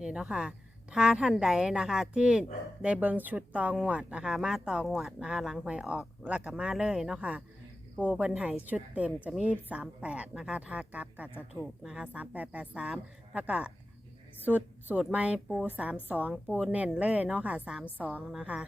นี่เนาะค่ะ ถ้าท่านใดนะคะที่ได้เบิงชุดตองวดนะคะ มาตองวดนะคะ หลังหวยออกแลักกมาเลยเนาะค่ะ ปูเพิ่นให้ชุดเต็มจะมี 38 นะคะ ถ้ากลับก็จะถูกนะคะ 3883 แล้วก็สูตรสูตรใหม่ปู 32 ปูเน้นเลยเนาะค่ะ 32 นะคะ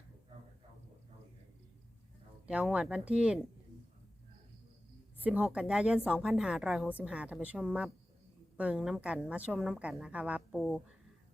เดี๋ยวงวดวันที่16 กันยายน 2565ท่านผู้ชมมาเบิงน้ำกัน มาชมน้ำกันนะคะ ว่าปู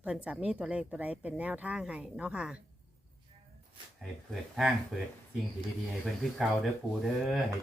พิ่นจะมีตัวเลขตัวใดเป็นแนวทางให้เนาะค่ะ ให้เปิดทางเปิดสิ่งที่ดีๆให้เพิ่นคือเก่าเด้อปูเด้อให้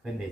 เพิ่นได้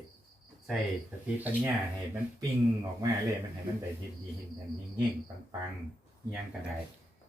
ใส่สติปัญญาให้มันปิ้งออกมาเลยมันให้มันได้ดีดีเห็นกันยิ่งๆปังๆอิหยังก็ได้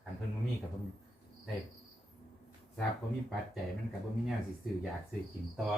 คันเพิ่นบ่มีก็บ่นได้ทราบบ่มีปัจจัยมันก็บ่มีแนวสิซื้ออยากซื้อกินต่อ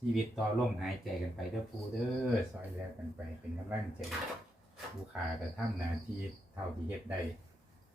ชีวิตต่อลมหายใจกันไปเด้อปูเด้อซอยแล้วกันไปเป็นกำลังใจ ผู้ขาก็ทำหน้าที่เท่าที่เฮ็ดได้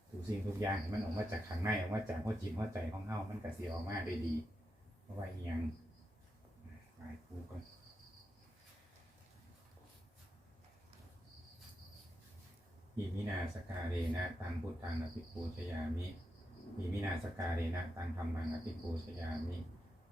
ทุกสิ่งทุกอย่างที่มันออกมาจากข้างในออกมาจากหัวจิตหัวใจของเฮามันก็สิออกมาได้ดีเพราะว่าอีหยังหลายปูก่อนอิมินาสกาเรนะตังพุทธังอภิปูชยามิอิมินาสกาเรนะตังธรรมังอภิปูชยามิ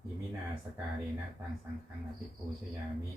อิมินาสกาเรนะตังสังฆังอภิปูชยามิ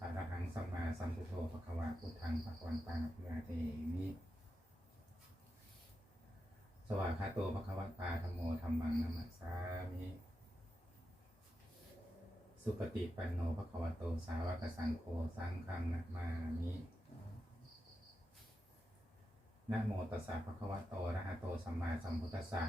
อระหังสัมมาสัมพุทโธภควาพุทธังภ ควันตังอภิวาเทมิสวากขาโตภควตาธรรมโมธรรมังนัมัสสามิสุปฏิปันโนภควโตสาวกสังโฆสังฆังนะมามินะโมตัสสะภะคะวะโตอะระหะโตสัมมาสัมพุทธัสสะ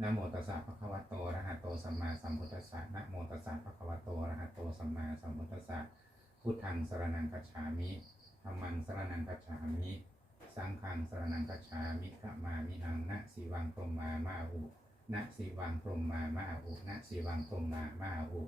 นะโมตัสสะภะคะวะโตอะระหะโตสัมมาสัมพุทธัสสะนะโมตัสสะภะคะวะโตอะระหะโตสัมมาสัมพุทธัสสะพุทธังสรณังคัจฉามิ ธัมมังสรณังคัจฉามิ สังฆังสรนังกัจฉามิขมามิหังนะสีวังพรหมามาอุนะสีวังพรหมามาอุนะสีวังพรหมามาอุ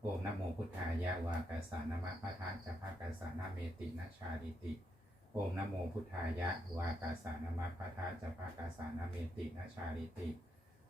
โอมนโมพุทธายะวากาสานามะพะทะจะภาคาสานาเมตินะชาดิติโอมนโมพุทธายะวากาสานามะพะทะจะภาคาสานาเมตินะชาดิติ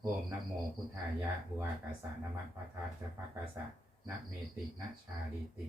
โอมนโมพุทธายะวากาสานามะพะทะจะภาคาสานาเมตินะชาดิติ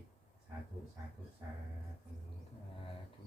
าธุสาธุสาธุสาธุ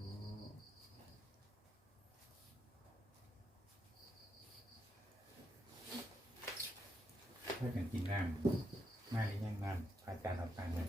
เพื่อกันกินน้ำมาหรือยังน้ำอาจารย์เอาตังค์เลย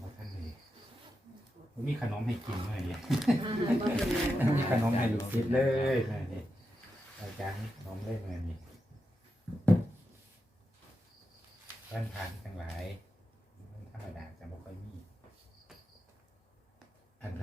มาท่านเลยมีขนมให้กินเลยเนี่ยมีขนมให้ลูกศิษย์เลยเลยนี่อาจารย์มีขนมเลยเลยนี่บ้านทานทั้งหลายมันธรรมดาจะไม่ค่อยมี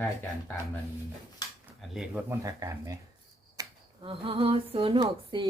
อันถ้าอาจารย์ตามมัน อันเลขรถมณฑการไหมอ๋อศูนย์หกสี่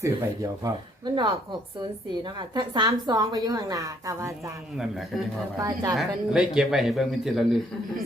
ซื้อไปเดียวพ่อมันดอกหกศูนย์สี่เนาะค่ะสามสองไปอยู่ข้างหน้าค่ะว่าอาจารย์ นั่นแหละก็ยังว่าพระอาจารย์เป็นเลยเก็บไว้ให้เบิ่งเป็นที่ระลึก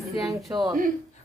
เสียงโชค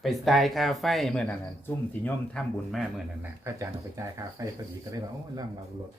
ไปสไตล์คาเฟ่เมื่อนั้นน่ะซุ่มที่โย่อมทำบุญมากเมื่อนั้นน่ะพระอาจารย์เอาไปจ่ายคาเฟ่พอดีก็เลยว่าโอ้ยร่างเราลด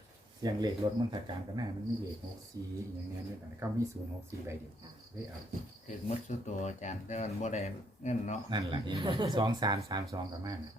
เสียงเลขรถมันถาการก็น่ามันมีเลขหกสี่อย่างเงี้ยนี่แต่ก็มีศูนย์หกสี่ใบเดียวเลยเอาถึงหมดสุดตัวอาจารย์แต่มันบ่ได้เงินเนาะนั่นแหละนี่สองสามสามสองกับมากนะ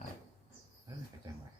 เอออาจารย์ว่า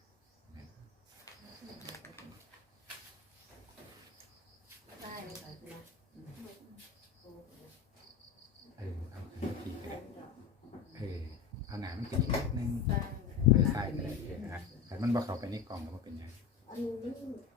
เออเอาถึงทีก็ได้เออเอาหนามันติดอีกนิดนึงเออใส่ก็ได้เออนะแต่มันบ่เข้าไปในกล่องแล้วมันเป็นยังไ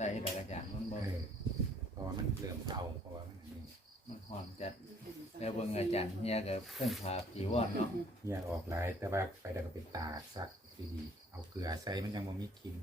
ด้แต่อาจารย์มันบ่เออเพราะว่ามันเริ่มเอาเพราะว่ามันนี่มันหอมจัดแล้วเบิ่งอาจารย์เฮียก็เพิ่นพาผีวอนเนาะอยากออกหลายแต่ว่าไปแต่ก็เป็นตาซักดีๆเอาเกลือใส่มันยังบ่มีกลิน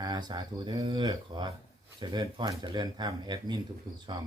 อาสาธุเด้อขอเจริญพรเจริญธรรมแอดมินทุกๆช่อง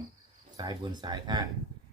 สายบุญสายท่าน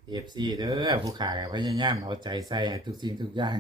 เอฟซีเด้อผู้ขายพยายามเอาใจใส่ให้ทุกสิ่งทุกอย่าง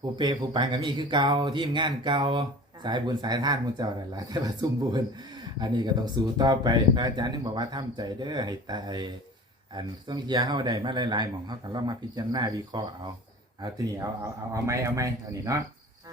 ผู้เปย์ผู้ปังก็มีคือเก่าทีมงานเก่า สายบุญสายท่านหมุเจ้านั่นแหละแต่ว่าซุ่มบุญอันนี้ก็ต้องสู้ต่อไปพระอาจารย์นึงบอกว่าทำใจเด้อให้ตายอันต้องเทียเฮาได้มาหลายๆหม่องเฮาก็ลองมาพิจารณาวิเคราะห์เอาเอาทีนี้เอาเอาเอาเอาไหมเอาไหมเอานี่เนาะ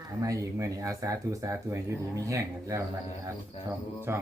เอามาอีกเมื่อนี้อาสาธุสาธุให้อยู่ดีมีแห้งกันแล้วมาเนี่ยครับช่องช่อง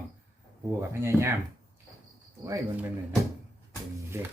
ปูกับพญายามโอ้ยมันเป็นอย่างนั้นเป็นเด็ก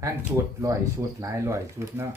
พันชุดลอยชุดหลายลอยชุดเนาะ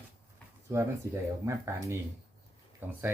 ส่วนมันสีได้ออกมาปานนี้ต้องใส่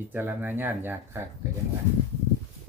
วิจารณญาณยากคักก็ยังไง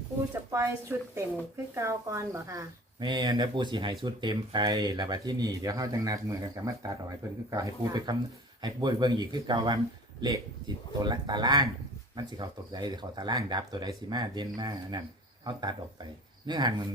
ปูจะปล่อยชุดเต็มคือเก่าก่อนบ่ค่ะแม่นแล้วปูสีให้ชุดเต็มไปแล้วบัดที่นี่เดี๋ยวเขาจังนัดมือกันกับมาตัดเอาไว้เพิ่นคือเก่าให้ปูไปคำให้ปูไปเบิ่งอีกคือเก่าวันเลขที่ตัวละตาราง มันสิเขาตกใจเขาตารางดับตัวใดสิมาเด่นมาอันนั้นเขาตัดออกไป เนื้อหามัน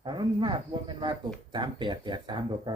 เอามันมากว่ามันว่าตกสามแปดแปดสามตัวก็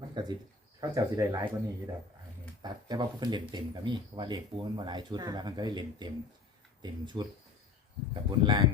มันก็สิเขาเจ้าสิได้หลายกว่านี้อยู่ดอกอันนี้ ตัดแต่ว่าผู้เป็นเล่นเต็มก็มีเพราะว่าเลขปูมันมาหลายชุดค่ะ ใช่ไหมมันก็ได้เล่นเต็ม เต็มชุดกับบนล่าง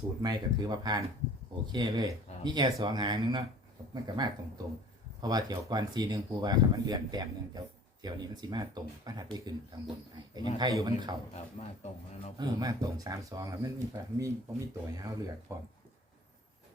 สูตรไม่ก็ถือว่าผ่านโอเคเลยนี่แค่สองหางนึงเนาะมันก็มาตรงๆ เพราะว่าเที่ยวก่อนซีหนึ่งปูว่าคันมันเลื่อนแต้มหนึงเที่ยวเที่ยวนี้มันสีมาตรงก็ถัดไปขึ้นทางบนให้แต่ยังใครอยู่มันเข่า ครับมาตรงแล้วเนาะเออมาตรงสามสองแล้วมันมีแบบมีผมมีตัวยาวเลือกพร้อม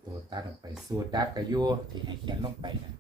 ตัวตัดออกไปสูตรดับกับยูที่ให้เขียนลงไปนะ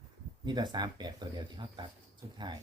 มีแต่สามแปดตัวเดียวที่เขาตัดสุดท้าย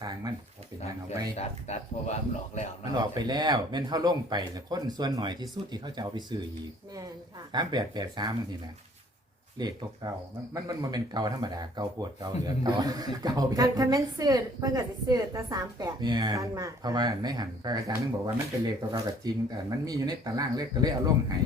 สร้างมันเขาเป็นทางเอาไว้ตัดตัดเพราะว่ามันออกแล้วมันออกไปแล้วแม่นเขาลงไปแต่คนส่วนหน่อยที่สุดที่เขาจะเอาไปซื้ออีกแม่นค่ะ สามแปดแปดสามบางทีนะเลขตัวเก่ามันมันมันมันเป็นเก่าธรรมดาเก่าปวดเก่าเหลือเก่าเก่าแบคันบคันแม่นซื้อเพิ่นก็สิซื้อแต่38เนี่ยตอนมาเพราะว่าในหันพระอาจารย์นึงบอกว่ามันเป็นเลขตัวเก่ากับจริง แต่มันมีอยู่ในตารางเลขก็เลยเอาลงให้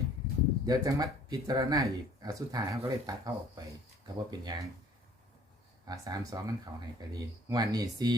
เดี๋ยวจะมาพิจารณาอีกอะสุดท้ายเขาก็เลยตัดเขาออกไปก็ว่าเป็นหยัง อ่าสามสองมันเขาให้ก็ดีงวันนี้ซี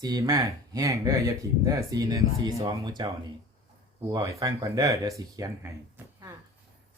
ซีมาแห้งเด้ออย่าถิ่มเด้อซีหนึ่งซีสองหมูเจ้านี่ปูเอาให้ฟังก่อนเด้อเดี๋ยวสิเขียนให้ค่ะ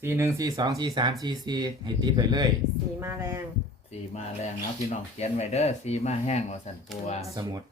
ซีหนึ่งซีสองซีสามซีซีให้ติดไปเลยสีมาแรง สีมาแรงเนาะพี่น้องเขียนไว้เด้อสีมาแห้งว่าสันปูว่าสมุด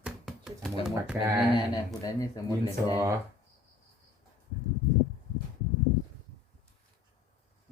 สมุดสมุดปากกาแน่ๆแน่ๆผู้ใดมีสมุดดินเล่มสอแดง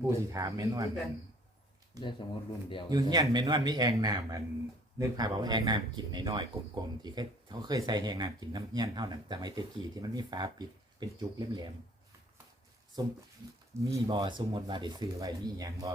ผู้สิถามเมนวันมัน ได้สมุดรุ่นเดียวอยู่เฮียนเมนวันมีแองน้ำมันนึกภาพบอกว่าแองน้ำกินน้อยๆกลมๆที่เคยเขาเคยใส่แองน้ำกินน้ำเฮียนเท่านั้นแต่ไม่ตะกี้ที่มันมีฝาปิดเป็นจุกแหลมๆสมมีบอสมมติว่าได้ซื้อไว้มีอหย่างบอ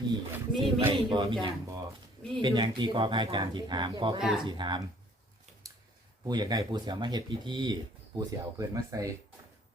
มีหยังมีซื้อไว้มีอยู่บอมีจ้ะหยังบอมีเป็นอย่างที่กอพายอาจารย์สิถามกอปูสิถามปูอยากได้ปูเสียวมาเฮ็ดพิธีปูเสียวเพิ่นมาใส่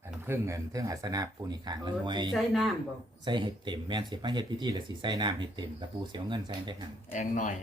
อันเพิ่งเงินเพิ่งอาสนะปูนี่ขางเอละอหน่วยสิใส่น้ำบ่ใส่ให้เต็มแม่นสิมาเฮ็ดพิธีแล้วสิใส่น้ำให้เต็มแล้วปูเสียวเงินใส่ไปหั่นแองหน่อย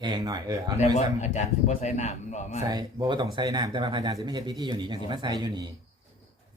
เองหน่อยเออเอาหแต่น่วยว่าซ้ำอาจารย์สิบ่ใส่น้ำมันบอกมาใส่บ่ว่าต้องใส่น้ำแต่ว่าพระอาจารย์สิมาเฮ็ดพิธีอยู่นี่จังสิมาใส่อยู่นี่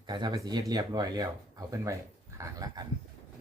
กาจะไปสิเฮ็ดเรียบร้อยแล้วเอาเพิ่นไว้ข้างละอัน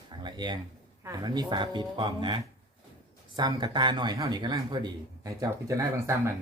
ข้างละแองค่ะแต่มันมีฝาปิดพร้อมนะซ้ำกับตาหน่อยเท่านี้ก็ล่างพอดีให้เจ้าพิจารณาบางซ้ำมัน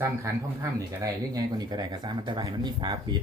ซ้ำขันท่องถ้ำนี่ก็ได้หรือไงกว่านี้ก็ได้ก็ซ้ำมันแต่ว่าให้มันมีฝาปิด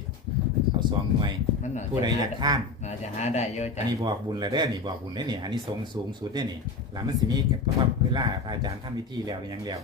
เอาสองหน่วยมันน่าจะผู้ใดอยากท่านน่าจะหาได้เยอะอัจ้ะนนี้บอกบุญแล้วเด้อนี่บอกบุญเด้อนี่อันนี้สงส์สูงสุดเด้อนี่หลังมันสิมีเพราะว่าเวลาพระอาจารย์ทำพิธีแล้วหรือยังแล้ว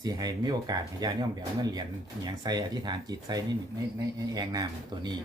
สิให้มีโอกาสให้ญาติโยมไปเอาเงินเหรียญอหย่างใส่อธิษฐานจิตใส่นี่ในในในแองน้ำตัวนี้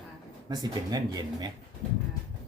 มันสิเป็นเงินเย็นไหม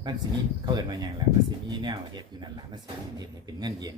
มันสิมีเขาเอินมาอย่างแหละมันสิมีแนวเฮ็ดอยู่นั่นแหละมันสิมีเฮ็ดให้เป็นเงินเย็น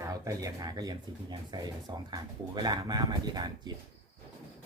เอาแต่เหรียญหาก็เหรียญสิที่ยังใส่สองข้างปูเวลามามาที่ฐานจิต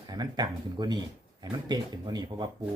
ให้มันตั้งขึ้นกว่านี้ให้มันเป๊ะขึ้นกว่านี้เพราะว่าปู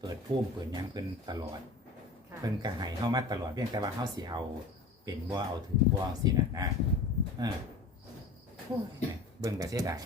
เปิดพุ่มเปิดหยังเพิ่นตลอด ค่ะเพิ่นก็ให้เฮามาตลอดเพียงแต่ว่าเฮาสิเอาเป็นบ่เอาถึงบ่สินั่นนะเออโอ้ยเบิ่งก็เสียดาย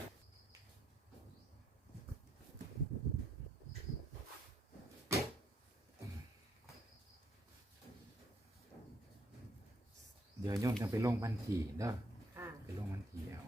เดี๋ยวโยมจะไปลงบัญชีเด้อค่ะไปลงบัญชีเอา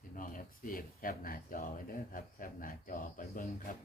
พี่น้อง FC แคปหน้าจอไว้เด้อครับ แคปหน้าจอไปเบิ่งครับ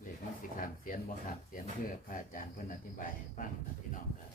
เลขมันสิขามเสียนบ่ขามเสียนเพื่อพระอาจารย์เพิ่นอธิบายให้ฟังนะพี่น้องครับ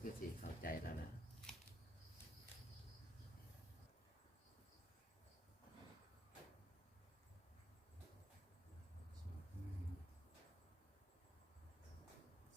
คือสิเข้าใจแล้วนะ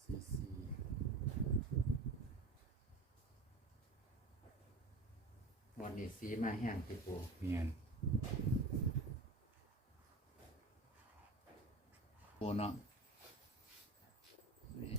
ซีซี วันนี้สีมาแห้งติปูเมียนปูเนาะ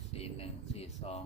สี่หนึ่งสี่สอง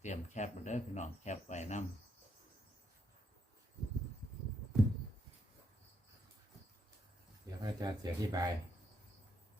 เตรียมแคปมาเด้อพี่น้องแคปไว้นำ เดี๋ยวพ ระอาจารย์เสียอธิบาย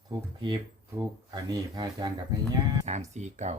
ทุกคลิปทุกอันนี้พระอาจารย์กับพญาสามสี่เก้า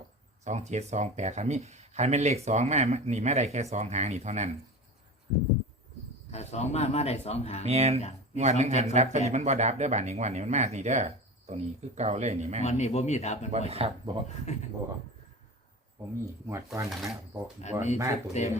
สองเจ็ดสองแปดคันมีคันเป็นเลขสองมานี่ไม่ได้แค่สองหางนี่เท่านั้นถ้าสองมามาได้สองหางเมียนจ้ะงวดหนึงหันรับสตัวองนี้เจ็ดมันบ่ดับเด้อบาทนี้งวดนี้มันมากนี่เด้อตัวนี้คือเก่าเลยนี่แม่งวดนี้บ่มีดับมันบ่บ่ดัจ้ะบบ่บ่มีหมวดก่อนนะแม่บอกอันบอกนี้มาชุดตัวเต็เดียม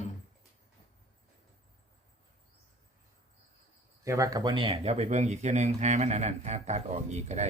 แต่ว่ากับว่าเนี่ยเดี๋ยวไปเบิ่งอีกเที่ยวหนึงห้ามันอันนั้นห้าตัดออกอีกก็ได้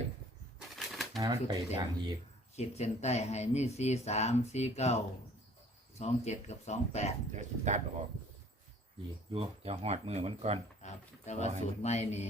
ห้ามันไปตามอีกขีดเส้นใต้ให้มีสี่สามสี่เก้าสองเจ็ดกับสองแปดเดี๋ยวสิตัดออกอีกอยู่เดี๋ยวหอดมือมันก่อน ครับ แต่ว่าอ๋อสูตรใหม่นี่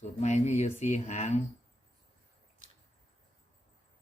สูตรใหม่มีอยู่สี่หาง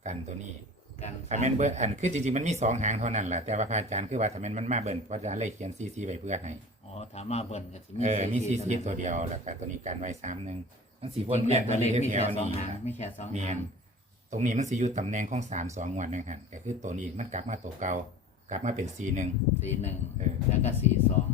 กันตัวนี้กันถ้าแม่นเบิร์อันคือจริงๆมันมีสองหางเท่านั้นแหละแต่ว่าพระอาจารย์คือว่าถ้าแม่นมันมาเบิ่นเพราะอาจารย์เลยเขียนซีซีไปเพื่อให้ อ๋อถามมาเบิ่นก็สิเออมีซีท่าซีนั้นตัวเดียวแล้วก็ตัวนี้กันไว้สามหนึ่งทั้งสี่ววนนแรเวียกนตัวเลขมีแถแค่วสองนี้หางนะไม่แค่สองเมียหางนตรงนี้มันสิอยู่ตำแหน่งของสามสองงวดนึงหันก็คือตัวนี้มันกลับมาตัวเก่ากลับมาเป็นซีหนึ่งสี่หนึ่งเออแล้วก็สี่สอง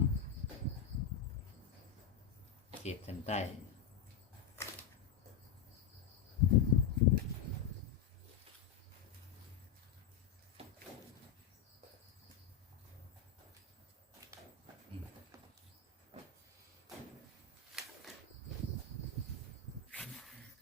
ขีดเส้นใต้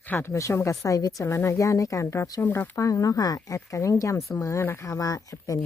ค่ะท่านผู้ชมกับใส่วิจารณญาณในการรับชมรับฟังเนาะค่ะแอดก็ยังย้ำเสมอนะคะว่าแอดเป็น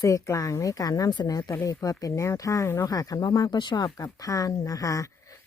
สื่อกลางในการนำเสนอตัวเลขเพื่อเป็นแนวทางเนาะค่ะคันว่ามากก็ชอบกับพานนะคะ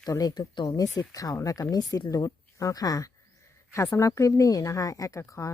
ตัวเลขทุกตัวมีสิทธิ์เข่าและก็มีสิทธิ์หลุดเนาะค่ะ ค่ะสำหรับคลิปนี้นะคะแอดก็ขอ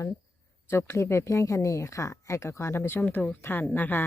จบคลิปไปเพียงแค่นี้ค่ะแอดก็ขอท่านผู้ชมทุกท่านนะคะ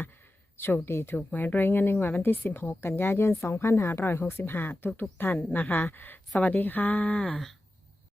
โชคดีถูกหวยรวยเงินในวันที่ 16 กันยายน 2565 ทุกๆท่านนะคะ สวัสดีค่ะ